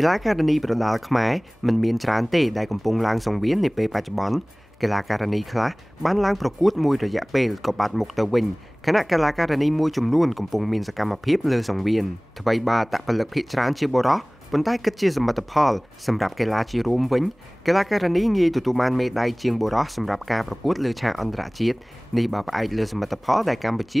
កីឡាករនីប្រដាល់ខ្មែរមិនមានច្រើនទេដែលកំពុងឡើងសង្វៀននាពេលបច្ចុប្បន្នកីឡាករនីខ្លះបានឡើងប្រកួតមួយរយៈពេលក៏បាត់មុខទៅវិញខណៈកីឡាករនីមួយចំនួនកំពុងមានសកម្មភាពលើសង្វៀនអ្វីបើតពលិកភាគច្រើនជាបុរស ប៉ុន្តែគិតជាសមិទ្ធផលសម្រាប់កីឡាជារួមវិញកីឡាករនីងាយទទួលបានមេដាយជាងបុរសសម្រាប់ការប្រកួតលើឆាកអន្តរជាតិនេះបើផ្អែកលើសមិទ្ធផលដែលកម្ពុជា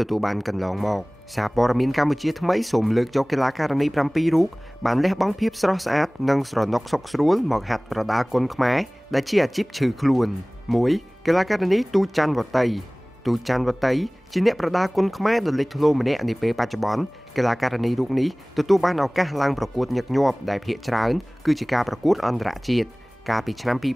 ទទួលបានកន្លងមកសារព័ត៌មានកម្ពុជាថ្មីសូមលើកយកកីឡាករនី7រូបបានលះបង់ភាពស្រស់ស្អាតនិងស្រណុកសុខស្រួលមកហាត់ប្រដាល់គុនខ្មែរដែលជាអាជីពឈឺខ្លួន1កីឡាករនីទូច័ន្ទវតី ទូច័ន្ទវតីជាអ្នកប្រដាល់គុនខ្មែរដ៏លេចធ្លោម្នាក់នាពេលបច្ចុប្បន្នកីឡាករនីរូបនេះទទួលបានឱកាសឡើងប្រកួតញឹកញាប់ដែលភាគច្រើនគឺជាការប្រកួតអន្តរជាតិកាលពីឆ្នាំ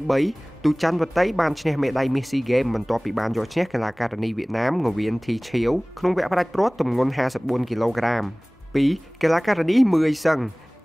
2023ទូច័ន្ទវតីបានឈ្នះមេដាយមាសស៊ីហ្គេមបន្ទាប់ពីបានយកឈ្នះកីឡាករនីវៀតណាមងវៀនធីឈៀវក្នុងវគ្គផ្ដាច់ព្រ័ត្រទម្ងន់54គីឡូក្រាម2កីឡាករនីមឿយសឹង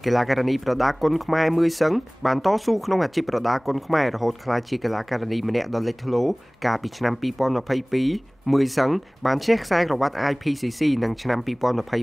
កីឡាករនីប្រដាគុនខ្មែរមួយសឹងបានតស៊ូក្នុងអាជីពប្រដាគុនខ្មែររហូតក្លាយជាកីឡាករនីម្នាក់ដ៏លេចធ្លោកាលពីឆ្នាំ2022មួយសឹងបានឈ្នះខ្សែក្រវ៉ាត់ IPCC និងឆ្នាំ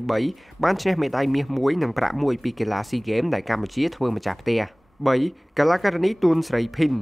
2023បានឈ្នះមេដាយមាសមួយនិងប្រាក់មួយពីកីឡា SEA Games ដែលកម្ពុជាធ្វើម្ចាស់ផ្ទះ3កីឡាករនីទួនស្រីភិន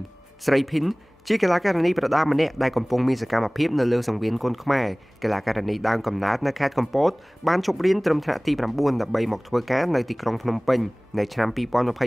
ស្រីភិន ជាកីឡាករនីប្រដាល់ម្នាក់ដែលកំពុងមានសកម្មភាពនៅលើសង្វៀនគុនខ្មែរកីឡាករនីដើមកំណើតនៅខេត្តកំពតបានជប់រៀនត្រឹមថ្នាក់ទី9ដើម្បីមកធ្វើការនៅទីក្រុងភ្នំពេញនៅឆ្នាំ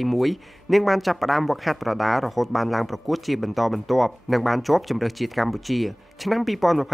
2021នាងបានចាប់ផ្ដើមវឹកហាត់ប្រដាល់រហូតបានឡើងប្រកួតជាបន្តបន្ទាប់និងបានជាប់ជម្រើសជាតិកម្ពុជាឆ្នាំ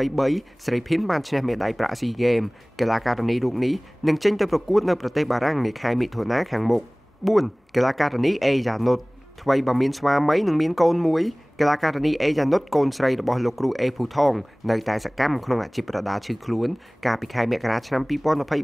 2023ស្រីភិនបានឈ្នះមេដាយប្រាក់ស៊ីហ្គេមកីឡាករនីរូបនេះនឹងចេញទៅប្រកួតនៅប្រទេសបារាំងនាខែមិថុនាខាងមុខ4កីឡាករនីអេយ៉ានុតថ្មីបើមានស្វាមីនិងមានកូនមួយ កីឡាករនីអេយ៉ានុតកូនស្រីរបស់លោកគ្រូអេភូថងនៅតែសកម្មក្នុងអាជីពប្រដាល់ឈឺខ្លួនកាលពីខែមករាឆ្នាំ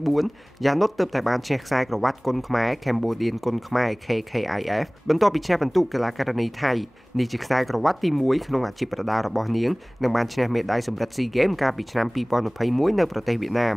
2024យ៉ានុតទើបតែបានឈ្នះខ្សែក្រវ៉ាត់គុនខ្មែរ Cambodian គុនខ្មែរ KKIF បន្ទាប់ពីឈ្នះពិន្ទុកីឡាករនីថៃនេះជាខ្សែក្រវ៉ាត់ទី1ក្នុងអាជីពប្រដាល់របស់នាងនិងបានឈ្នះមេដាយសម្រិត SEA Games កាលពីឆ្នាំ2021នៅប្រទេសវៀតណាម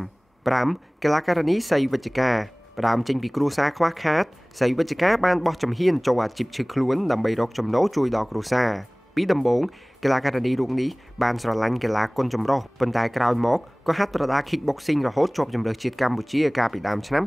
5កីឡាករនីសីវិជ្ជការផ្ដើមចេញពីគ្រួសារខ្វះខាតសីវិជ្ជការបានបោះជំហានចូលអាជីពឈឺខ្លួនដើម្បីរកចំណូលជួយដល់គ្រួសារ ពីដំបូងកីឡាករនីរូបនេះបានស្រឡាញ់កីឡាគុនចម្រុះប៉ុន្តែក្រោយមកក៏ហាត់ប្រដាល់ kickboxing រហូតជាប់ជម្រើសជាតិកម្ពុជាកាលពីដើមឆ្នាំ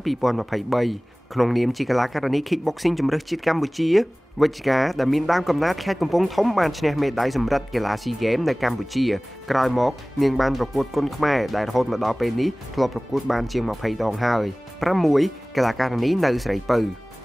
2023ក្នុងនាមជាកីឡាករនី kickboxing ជម្រើសជាតិកម្ពុជាវិជ្ជការដែលមានដើមកំណើតខេត្តកំពង់ធំបានឈ្នះមេដាយសម្រិតកីឡា SEA Games នៅកម្ពុជាក្រោយមកនាងបានប្រកួតគុនខ្មែរដែលរហូតមកដល់ពេលនេះធ្លាប់ប្រកួតបានជាង20ដងហើយ6កីឡាករនីនៅស្រីពៅ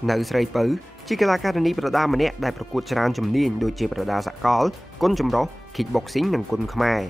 នៅស្រីពៅជាកីឡាករនីប្រដាល់ម្នាក់ដែលប្រកួតច្រើនជំនាញដូចជាប្រដាល់សកលគុនចម្រុះ kickboxing និងគុនខ្មែរ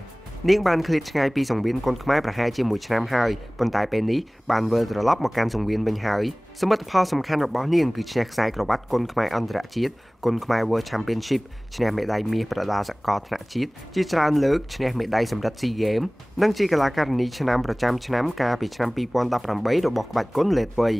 នាងបានឃ្លាតឆ្ងាយពីសង្វៀនគុនខ្មែរប្រហែលជាមួយឆ្នាំហើយប៉ុន្តែពេលនេះបានវិលត្រឡប់មកកាន់សង្វៀនវិញហើយសមិទ្ធផលសំខាន់របស់នាងគឺឈ្នះខ្សែក្រវ៉ាត់គុនខ្មែរអន្តរជាតិគុនខ្មែរ World Championship ឈ្នះមេដាយមាសប្រដាល់សកលថ្នាក់ជាតិជាច្រើនលើកឈ្នះមេដាយសម្រិត SEA Games និងជាកីឡាករនីឆ្នាំប្រចាំឆ្នាំកាលពីឆ្នាំ2018របស់ក្បាច់គុនលេតវ័យ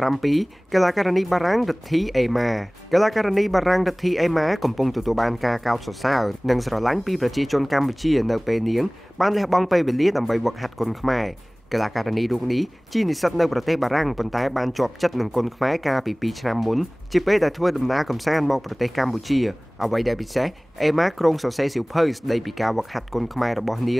7កីឡាករនីបារាំងរិទ្ធីអេម៉ាកីឡាករនីបារាំងរិទ្ធីអេម៉ាកំពុងទទួលបានការកោតសរសើរនិងស្រឡាញ់ពីប្រជាជនកម្ពុជានៅពេលនាងបានលះបង់ពេលវេលាដើម្បីវឹកហាត់គុនខ្មែរកីឡាករនីរូបនេះជានិស្សិតនៅប្រទេសបារាំងប៉ុន្តែបានជាប់ចិត្តនឹងគុនខ្មែរកាលពី2ឆ្នាំមុនជាពេលដែលធ្វើដំណើរកម្សាន្តមកប្រទេសកម្ពុជាអ្វីដែលពិសេសអេម៉ាក្រុងសរសេរសៀវភៅស្ដីពីការវឹកហាត់គុនខ្មែររបស់នា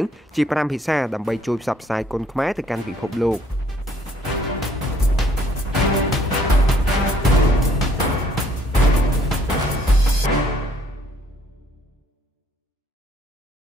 ងជា5ភាសាដើម្បីជួយផ្សព្វផ្សាយគុនខ្មែរទៅកាន់ពិភពលោក។